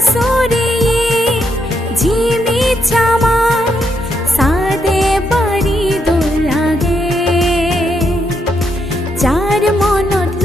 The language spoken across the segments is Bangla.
ಸೋರೆಯೇ ಜೀಮಿ ಚಾಮ মনত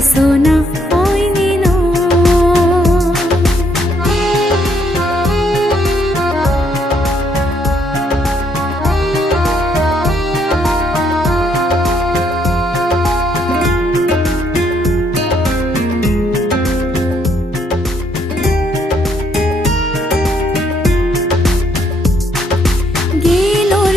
সোনা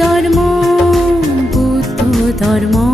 ধর্ম বুদ্ধ ধর্ম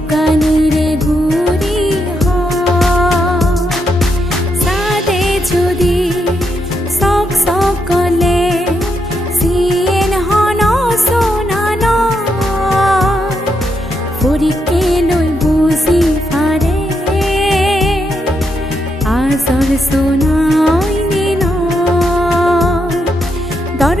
দর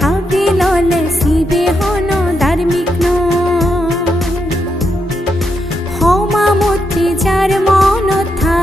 হাবি ললে সিবে হন ধার্মিক ন হমা মূর্তি যার মন থা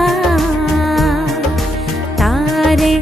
তারে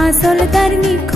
আসল ধার্মিক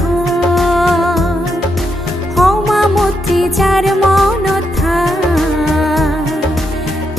হমা মূর্তি যার মন থা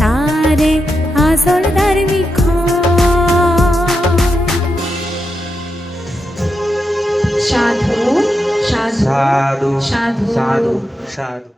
তারে আসল ধার্মিক সাধু সাধু সাধু সাধু। সাধু